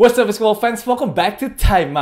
What's up basketball fans? Welcome back to Time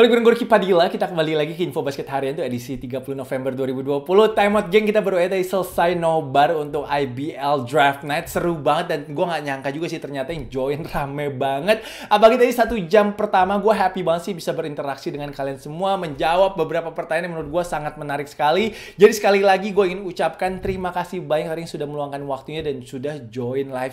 Gue Ricky Padilla, kita kembali lagi ke Info Basket Harian itu edisi 30 November 2020 Time Out Geng, kita baru aja selesai nobar untuk IBL Draft Night. Seru banget dan gue gak nyangka juga sih ternyata yang join rame banget. Apalagi tadi satu jam pertama gue happy banget sih bisa berinteraksi dengan kalian semua Menjawab beberapa pertanyaan yang menurut gue sangat menarik sekali. Jadi sekali lagi gue ingin ucapkan terima kasih banyak hari yang sudah meluangkan waktunya dan sudah join live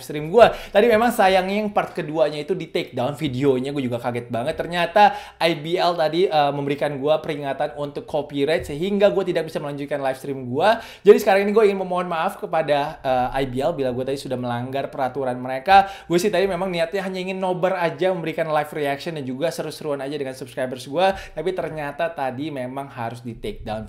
stream gue Tadi memang sayangnya yang part keduanya itu di take down videonya gue juga kaget banget. Ternyata IBL tadi uh, memberikan gue peringatan untuk copyright sehingga gue tidak bisa melanjutkan live stream gue. Jadi sekarang ini gue ingin memohon maaf kepada uh, eh, IBL bila gue tadi sudah melanggar peraturan mereka. Gue sih tadi memang niatnya hanya ingin nobar aja memberikan live reaction dan juga seru-seruan aja dengan subscribers gue. Tapi ternyata tadi memang harus di take down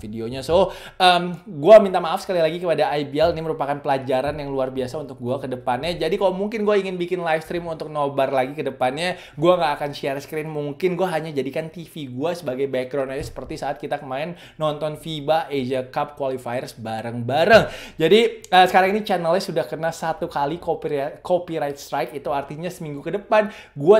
videonya. So um, gue minta maaf sekali lagi kepada IBL. Ini merupakan pelajaran yang luar biasa untuk gue ke depannya. Jadi kalau mungkin gue ingin bikin live stream untuk nobar lagi ke depannya, gue nggak akan share screen. Mungkin gue hanya jadikan TV TV gue sebagai background aja seperti saat kita kemarin nonton FIBA Asia Cup Qualifiers bareng-bareng. Jadi uh, sekarang ini channelnya sudah kena satu kali copyright, copyright strike itu artinya seminggu ke depan gue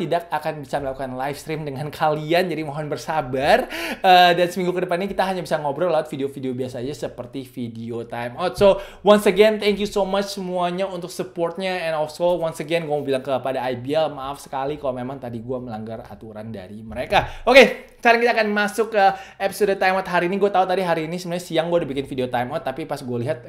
tidak akan bisa melakukan live stream dengan kalian jadi mohon bersabar uh, dan seminggu ke depannya kita hanya bisa ngobrol lewat video-video biasa aja seperti video time out. So once again thank you so much semuanya untuk supportnya and also once again gue mau bilang kepada IBL maaf sekali kalau memang tadi gue melanggar aturan dari mereka. Oke, okay, sekarang kita akan masuk ke episode timeout hari ini. Gue tahu tadi hari ini sebenarnya siang gue udah bikin video timeout, tapi pas gue lihat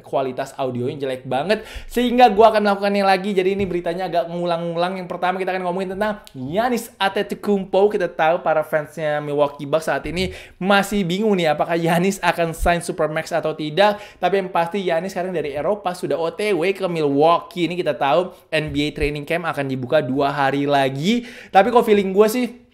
kualitas audionya jelek banget, sehingga gue akan melakukannya lagi. Jadi ini beritanya agak ngulang-ngulang. Yang pertama kita akan ngomongin tentang Yanis Antetokounmpo. Kita tahu para fansnya Milwaukee Bucks saat ini masih bingung nih apakah Yanis akan sign Supermax atau tidak. Tapi yang pasti Yanis sekarang dari Eropa sudah OTW ke Milwaukee. Ini kita tahu NBA training camp akan dibuka dua hari lagi. Tapi kok feeling gue sih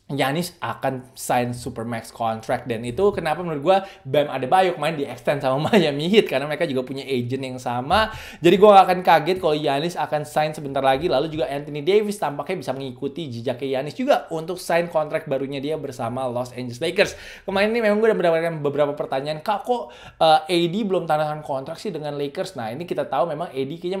Yanis akan sign Supermax contract. Dan itu kenapa menurut gue Bam Adebayo main di extend sama Miami Heat karena mereka juga punya agent yang sama. Jadi gue gak akan kaget kalau Yanis akan sign sebentar lagi. Lalu juga Anthony Davis tampaknya bisa mengikuti jejaknya Yanis juga untuk sign kontrak barunya dia bersama Los Angeles Lakers. Kemarin ini memang gue udah mendapatkan beberapa pertanyaan kak kok uh, eh, AD belum tanda tangan kontrak sih dengan Lakers? Nah ini kita tahu memang AD kayaknya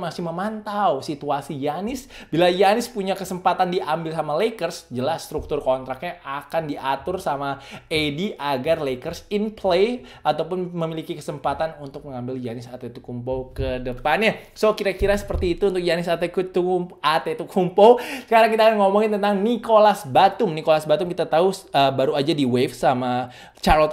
masih memantau situasi Yanis. Bila Yanis punya kesempatan diambil sama Lakers jelas struktur kontrak kontraknya akan diatur sama AD agar Lakers in play ataupun memiliki kesempatan untuk mengambil Giannis Antetokounmpo ke depannya. So kira-kira seperti itu untuk Giannis Antetokounmpo. Sekarang kita akan ngomongin tentang Nicholas Batum. Nicholas Batum kita tahu uh, baru aja di wave sama Charlotte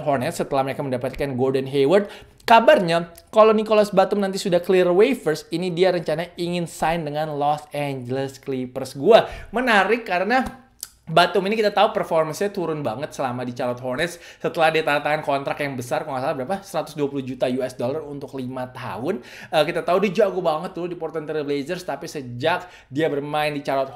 Hornets setelah mereka mendapatkan Gordon Hayward. Kabarnya, kalau Nicholas Batum nanti sudah clear waivers, ini dia rencana ingin sign dengan Los Angeles Clippers. Gua menarik karena Batum ini kita tahu performance-nya turun banget selama di Charlotte Hornets. Setelah dia tanda tangan kontrak yang besar kalau nggak salah berapa? 120 juta US dollar untuk lima tahun. Uh, kita tahu dia jago banget tuh di Portland Trail Blazers tapi sejak dia bermain di Charlotte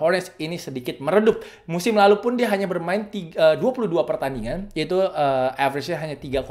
Hornets ini sedikit meredup. Musim lalu pun dia hanya bermain tiga, uh, 22 pertandingan yaitu uh, average-nya hanya 3,6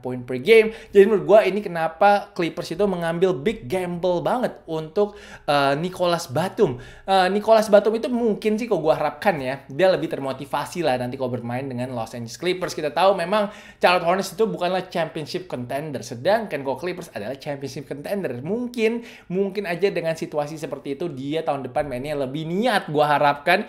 poin per game. Jadi menurut gue ini kenapa Clippers itu mengambil big gamble banget untuk uh, Nicholas Batum. Uh, Nicholas Batum itu mungkin sih kok gue harapkan ya dia lebih termotivasi lah nanti kalau bermain dengan Los Angeles Clippers. Kita tahu memang Charlotte Hornets itu bukanlah championship contender, sedangkan kalau Clippers adalah championship contender. Mungkin mungkin aja dengan situasi seperti itu dia tahun depan mainnya lebih niat gua harapkan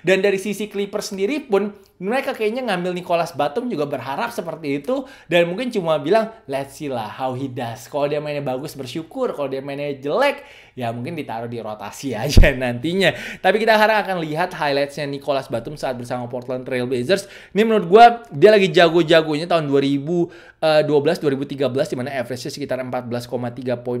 dan dari sisi Clippers sendiri pun mereka kayaknya ngambil Nicholas Batum juga berharap seperti itu dan mungkin cuma bilang let's see lah how he does. Kalau dia mainnya bagus bersyukur, kalau dia mainnya jelek ya mungkin ditaruh di rotasi aja nantinya. Tapi kita harap akan lihat highlightsnya Nicholas Batum saat bersama Portland Trail Blazers. Ini menurut gue dia lagi jago-jagonya tahun 2012 2013 di mana average-nya sekitar 14,3 poin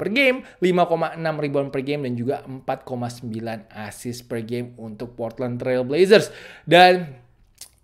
per game, 5,6 rebound per game dan juga 4,9 assist per game untuk Portland Trail Blazers. Dan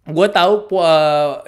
gue tahu uh,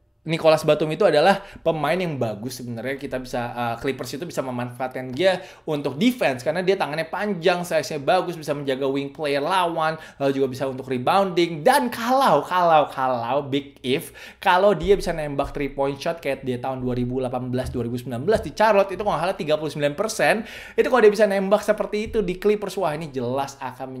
Nicholas Batum itu adalah pemain yang bagus sebenarnya. Kita bisa uh, Clippers itu bisa memanfaatkan dia untuk defense karena dia tangannya panjang, size-nya bagus, bisa menjaga wing player lawan, lalu juga bisa untuk rebounding. Dan kalau kalau kalau big if kalau dia bisa nembak three point shot kayak dia tahun 2018 2019 di Charlotte itu kalau salah 39% itu kalau dia bisa nembak seperti itu di Clippers wah ini jelas akan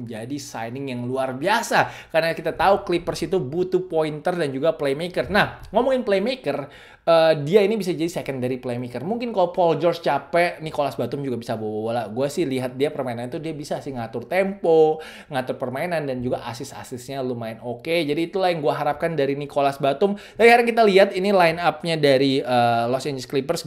menjadi signing yang luar biasa. Karena kita tahu Clippers itu butuh pointer dan juga playmaker. Nah, ngomongin play playmaker, uh, dia ini bisa jadi secondary playmaker. Mungkin kalau Paul George capek, Nicholas Batum juga bisa bawa bola. Gue sih lihat dia permainan itu dia bisa sih ngatur tempo, ngatur permainan dan juga asis-asisnya lumayan oke. Okay. Jadi itulah yang gue harapkan dari Nicholas Batum. Dan sekarang kita lihat ini line up-nya dari uh, Los Angeles Clippers.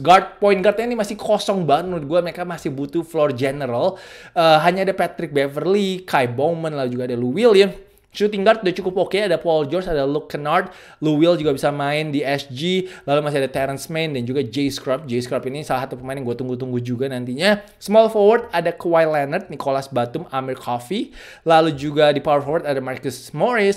Guard point guardnya ini masih kosong banget menurut gue. Mereka masih butuh floor general. Uh, hanya ada Patrick Beverly, Kai Bowman, lalu juga ada Lou Williams. Shooting guard udah cukup oke, okay. ada Paul George, ada Luke Kennard, Lou Will juga bisa main di SG, lalu masih ada Terrence Mann dan juga Jay Scrub. Jay Scrub ini salah satu pemain yang gue tunggu-tunggu juga nantinya. Small forward ada Kawhi Leonard, Nicholas Batum, Amir Coffey, lalu juga di power forward ada Marcus Morris,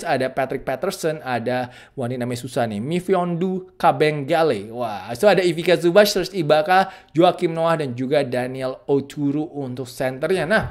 ada Patrick Patterson, ada wah ini namanya susah Mifiondu Kabengale. Wah, itu ada Ivica Zubac, terus Ibaka, Joakim Noah dan juga Daniel Oturu untuk centernya. Nah,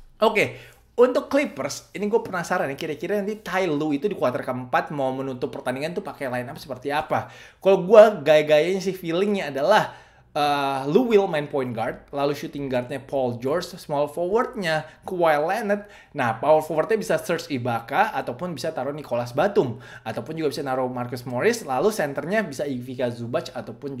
oke, okay. Untuk Clippers, ini gue penasaran nih kira-kira nanti Ty Lue itu di kuarter keempat mau menutup pertandingan tuh pakai line up seperti apa. Kalau gue gaya-gayanya sih feelingnya adalah uh, Lou Will main point guard, lalu shooting guardnya Paul George, small forwardnya Kawhi Leonard. Nah, power forwardnya bisa search Ibaka ataupun bisa taruh Nicholas Batum ataupun juga bisa naruh Marcus Morris, lalu centernya bisa Ivica Zubac ataupun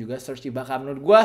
juga search Ibaka. Menurut gue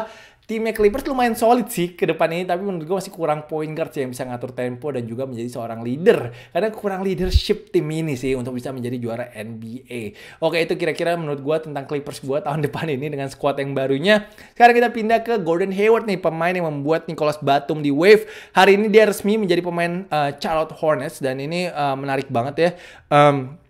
timnya Clippers lumayan solid sih ke depan ini, tapi menurut gue masih kurang point guard sih yang bisa ngatur tempo dan juga menjadi seorang leader. Karena kurang leadership tim ini sih untuk bisa menjadi juara NBA. Oke, itu kira-kira menurut gue tentang Clippers gue tahun depan ini dengan squad yang barunya. Sekarang kita pindah ke Gordon Hayward nih, pemain yang membuat Nicholas Batum di Wave. Hari ini dia resmi menjadi pemain uh, Charlotte Hornets dan ini uh, menarik banget ya. Um,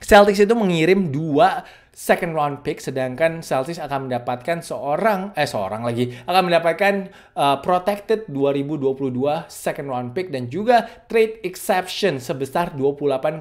Celtics itu mengirim dua second round pick sedangkan Celtics akan mendapatkan seorang eh seorang lagi akan mendapatkan uh, protected 2022 second round pick dan juga trade exception sebesar 28,5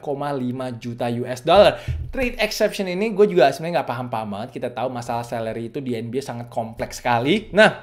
juta US dollar. Trade exception ini gue juga sebenarnya nggak paham-paham banget. Kita tahu masalah salary itu di NBA sangat kompleks sekali. Nah,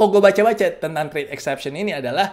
oh gue baca-baca tentang trade exception ini adalah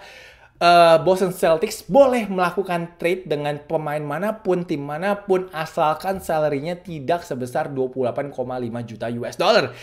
uh, Boston Celtics boleh melakukan trade dengan pemain mana pun, tim mana pun, asalkan salary-nya tidak sebesar 28,5 juta US dollar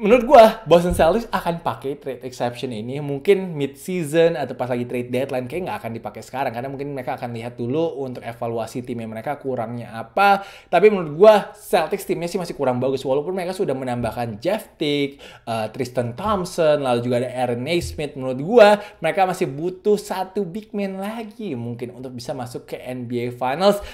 menurut gue Boston Celtics akan pakai trade exception ini. Mungkin mid season atau pas lagi trade deadline kayak nggak akan dipakai sekarang. Karena mungkin mereka akan lihat dulu untuk evaluasi timnya mereka kurangnya apa. Tapi menurut gue Celtics timnya sih masih kurang bagus. Walaupun mereka sudah menambahkan Jeff Tick, uh, Tristan Thompson lalu juga ada Aaron Naismith. Menurut gue mereka masih butuh satu big man lagi mungkin untuk bisa masuk ke NBA Finals.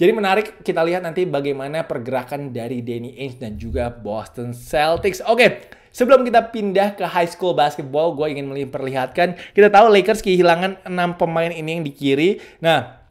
Jadi menarik kita lihat nanti bagaimana pergerakan dari Danny Ainge dan juga Boston Celtics. Oke okay. Sebelum kita pindah ke high school basketball, gue ingin memperlihatkan, kita tahu Lakers kehilangan 6 pemain ini yang di kiri. Nah,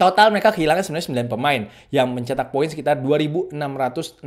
Total mereka kehilangan sebenarnya 9 pemain yang mencetak poin sekitar 2.667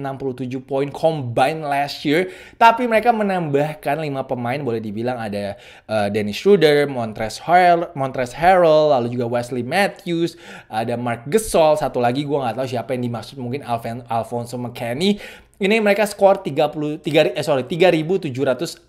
poin combined last year. Tapi mereka menambahkan 5 pemain boleh dibilang ada uh, Dennis Schroeder, Montrezl Harrell, Montrezl Harrell, lalu juga Wesley Matthews, ada Mark Gasol, satu lagi gue nggak tahu siapa yang dimaksud mungkin Alfonso McKinney. Ini mereka skor 33 eh sorry 3740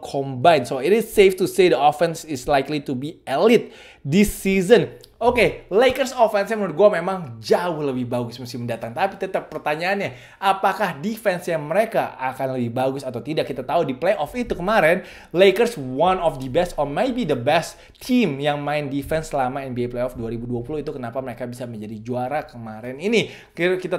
combined. So it is safe to say the offense is likely to be elite this season. Oke, okay, Lakers offense menurut gue memang jauh lebih bagus musim mendatang. Tapi tetap pertanyaannya, apakah defense yang mereka akan lebih bagus atau tidak? Kita tahu di playoff itu kemarin, Lakers one of the best or maybe the best team yang main defense selama NBA playoff 2020 itu kenapa mereka bisa menjadi juara kemarin ini. Kita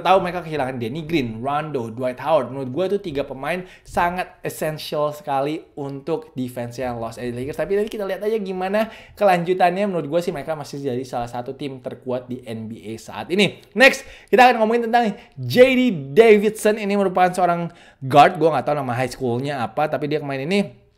tahu mereka kehilangan Danny Green, Rondo, Dwight Howard. Menurut gue itu tiga pemain sangat essential sekali untuk defense yang Los Angeles Lakers. Tapi nanti kita lihat aja gimana kelanjutannya. Menurut gue sih mereka masih jadi salah satu tim terkuat di NBA saat ini. Next, kita akan ngomongin tentang JD Davidson. Ini merupakan seorang guard. Gue nggak tahu nama high schoolnya apa, tapi dia kemarin ini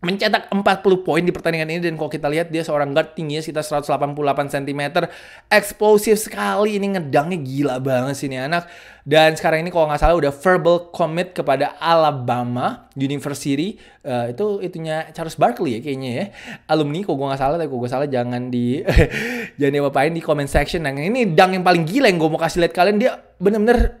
mencetak 40 poin di pertandingan ini dan kalau kita lihat dia seorang guard tingginya sekitar 188 cm eksplosif sekali ini ngedangnya gila banget sih ini anak. Dan sekarang ini kalau nggak salah udah verbal commit kepada Alabama University uh, itu itunya Charles Barkley ya kayaknya ya. Alumni kalau gue nggak salah tapi kalau gue salah jangan di jangan diapain di comment section. Nah ini dang yang paling gila yang gue mau kasih lihat kalian dia bener-bener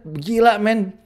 gila men.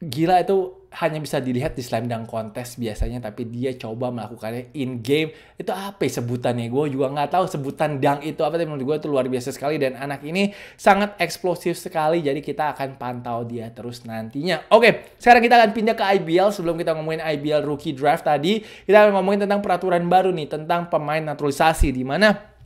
Gila itu hanya bisa dilihat di slam dunk contest biasanya tapi dia coba melakukannya in game. Itu apa ya sebutannya? Gue juga nggak tahu sebutan dunk itu apa tapi menurut gue itu luar biasa sekali. Dan anak ini sangat eksplosif sekali jadi kita akan pantau dia terus nantinya. Oke sekarang kita akan pindah ke IBL sebelum kita ngomongin IBL rookie draft tadi kita akan ngomongin tentang peraturan baru nih tentang pemain naturalisasi di mana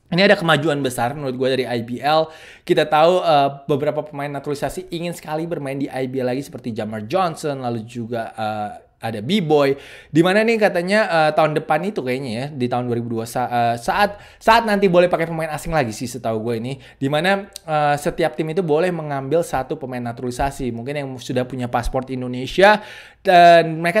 ini ada kemajuan besar menurut gue dari IBL. Kita tahu uh, beberapa pemain naturalisasi ingin sekali bermain di IBL lagi seperti Jamar Johnson, lalu juga uh, ada B-Boy. Di mana nih katanya uh, tahun depan itu kayaknya ya, di tahun 2002 sa uh, saat saat nanti boleh pakai pemain asing lagi sih setahu gue ini. Di mana uh, setiap tim itu boleh mengambil satu pemain naturalisasi. Mungkin yang sudah punya paspor Indonesia dan mereka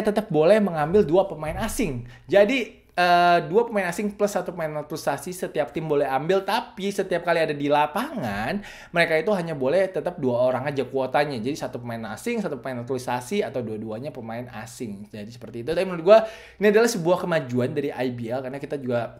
tetap boleh mengambil dua pemain asing. Jadi uh, dua pemain asing plus satu pemain naturalisasi setiap tim boleh ambil tapi setiap kali ada di lapangan mereka itu hanya boleh tetap dua orang aja kuotanya. Jadi satu pemain asing satu pemain naturalisasi atau dua-duanya pemain asing. Jadi seperti itu. Tapi menurut gue ini adalah sebuah kemajuan dari IBL karena kita juga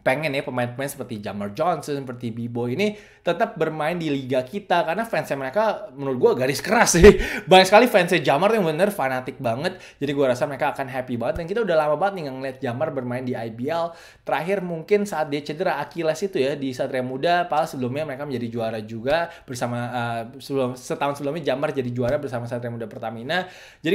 pengen ya pemain-pemain seperti Jamar Johnson, seperti Bibo ini tetap bermain di liga kita karena fansnya mereka menurut gue garis keras sih. Banyak sekali fansnya Jamar yang bener fanatik banget. Jadi gue rasa mereka akan happy banget dan kita udah lama banget nih ngeliat Jamar bermain di IBL. Terakhir mungkin saat dia cedera Achilles itu ya di Satria Muda, padahal sebelumnya mereka menjadi juara juga bersama uh, sebelum setahun sebelumnya Jamar jadi juara bersama Satria Muda Pertamina. Jadi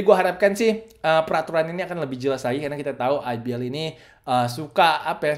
gue harapkan sih uh, peraturan ini akan lebih jelas lagi karena kita tahu IBL ini uh, suka apa ya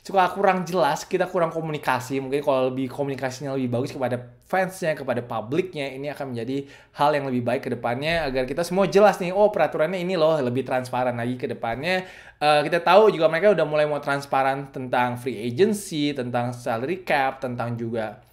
suka kurang jelas, kita kurang komunikasi. Mungkin kalau lebih komunikasinya lebih bagus kepada fansnya, kepada publiknya, ini akan menjadi hal yang lebih baik ke depannya agar kita semua jelas nih, oh peraturannya ini loh, lebih transparan lagi ke depannya. Uh, kita tahu juga mereka udah mulai mau transparan tentang free agency, tentang salary cap, tentang juga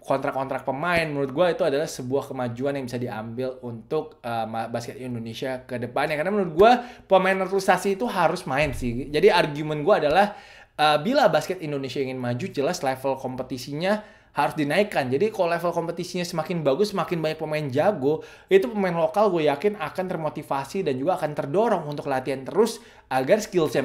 kontrak-kontrak uh, pemain menurut gue itu adalah sebuah kemajuan yang bisa diambil untuk uh, basket Indonesia ke depannya. Karena menurut gue pemain naturalisasi itu harus main sih. Jadi argumen gue adalah uh, bila basket Indonesia ingin maju jelas level kompetisinya harus dinaikkan. Jadi kalau level kompetisinya semakin bagus, semakin banyak pemain jago, itu pemain lokal gue yakin akan termotivasi dan juga akan terdorong untuk latihan terus agar skillsnya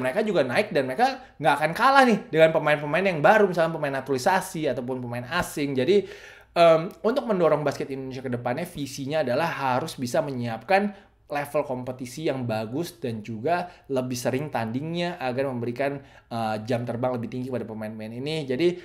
mereka juga naik dan mereka nggak akan kalah nih dengan pemain-pemain yang baru, misalnya pemain naturalisasi ataupun pemain asing. Jadi um, untuk mendorong basket Indonesia ke depannya, visinya adalah harus bisa menyiapkan level kompetisi yang bagus dan juga lebih sering tandingnya agar memberikan uh, jam terbang lebih tinggi pada pemain-pemain ini. Jadi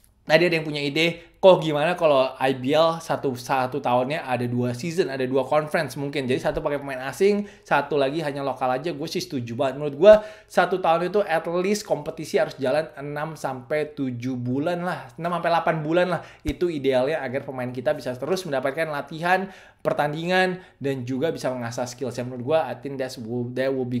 Tadi ada yang punya ide, kok gimana kalau IBL satu satu tahunnya ada dua season, ada dua conference mungkin. Jadi satu pakai pemain asing, satu lagi hanya lokal aja. Gue sih setuju banget. Menurut gue satu tahun itu at least kompetisi harus jalan 6 sampai 7 bulan lah, 6 sampai 8 bulan lah. Itu idealnya agar pemain kita bisa terus mendapatkan latihan, pertandingan dan juga bisa mengasah skill. Saya menurut gue, I think that's will, that will be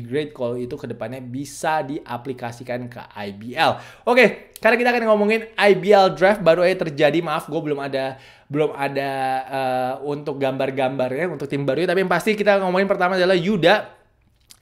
great kalau itu ke depannya bisa diaplikasikan ke IBL. Oke, karena kita akan ngomongin IBL draft baru aja terjadi maaf gue belum ada belum ada uh, untuk gambar-gambarnya untuk tim baru tapi yang pasti kita ngomongin pertama adalah Yuda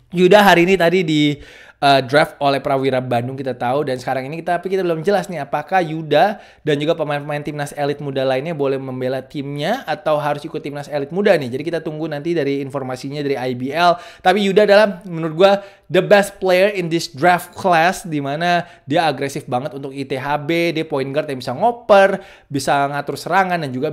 Yuda hari ini tadi di uh, draft oleh Prawira Bandung kita tahu dan sekarang ini kita tapi kita belum jelas nih apakah Yuda dan juga pemain-pemain timnas elit muda lainnya boleh membela timnya atau harus ikut timnas elit muda nih. Jadi kita tunggu nanti dari informasinya dari IBL. Tapi Yuda adalah menurut gua the best player in this draft class di mana dia agresif banget untuk ITHB, dia point guard yang bisa ngoper, bisa ngatur serangan dan juga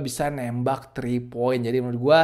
bisa nembak 3 point. Jadi menurut gua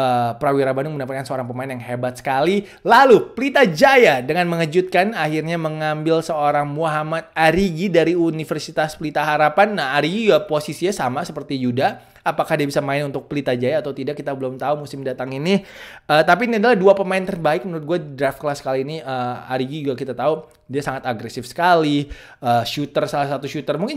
uh, Prawira Bandung mendapatkan seorang pemain yang hebat sekali. Lalu Pelita Jaya dengan mengejutkan akhirnya mengambil seorang Muhammad Arigi dari Universitas Pelita Harapan. Nah Arigi juga posisinya sama seperti Yuda. Apakah dia bisa main untuk Pelita Jaya atau tidak kita belum tahu musim datang ini. Uh, tapi ini adalah dua pemain terbaik menurut gue draft class kali ini. Uh, Arigi juga kita tahu dia sangat agresif sekali. Uh, shooter salah satu shooter mungkin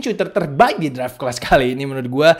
shooter terbaik di draft class kali ini menurut gue.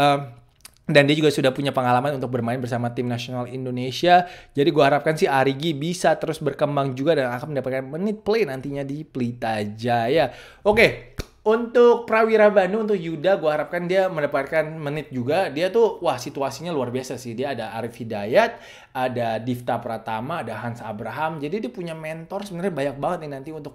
Uh, dan dia juga sudah punya pengalaman untuk bermain bersama tim nasional Indonesia. Jadi gue harapkan si Arigi bisa terus berkembang juga dan akan mendapatkan menit play nantinya di Pelita Jaya. Oke, untuk Prawira Bandung, untuk Yuda, gue harapkan dia mendapatkan menit juga. Dia tuh, wah situasinya luar biasa sih. Dia ada Arif Hidayat, ada Divta Pratama, ada Hans Abraham. Jadi dia punya mentor sebenarnya banyak banget nih nanti untuk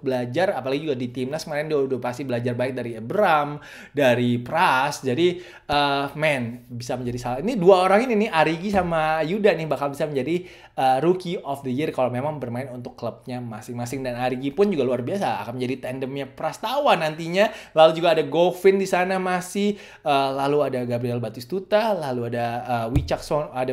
belajar. Apalagi juga di timnas kemarin dia udah pasti belajar baik dari Abraham, dari Pras. Jadi, uh, man, bisa menjadi salah. Ini dua orang ini nih, Arigi sama Yuda nih bakal bisa menjadi uh, Rookie of the Year kalau memang bermain untuk klubnya masing-masing. Dan Arigi pun juga luar biasa akan menjadi tandemnya Prastawa nantinya lalu juga ada Govin di sana masih, uh, lalu ada Gabriel Batistuta, lalu ada uh, Wicak ada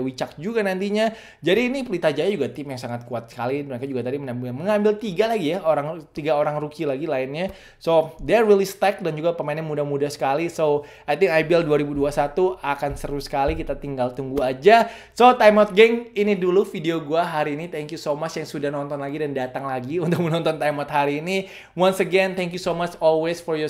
Wicak juga nantinya. Jadi ini Pelita Jaya juga tim yang sangat kuat sekali. Mereka juga tadi mengambil, tiga lagi ya orang tiga orang rookie lagi lainnya. So they're really stacked dan juga pemainnya muda-muda sekali. So I think IBL 2021 akan seru sekali. Kita tinggal tunggu aja. So timeout geng ini dulu video gua hari ini. Thank you so much yang sudah nonton lagi dan datang lagi untuk menonton timeout hari ini. Once again thank you so much always for your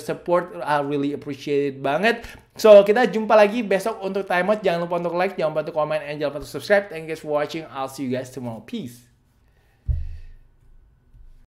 support. I really appreciate it banget. So, kita jumpa lagi besok untuk timeout. Jangan lupa untuk like, jangan lupa untuk comment, and jangan lupa untuk subscribe. Thank you guys for watching. I'll see you guys tomorrow. Peace.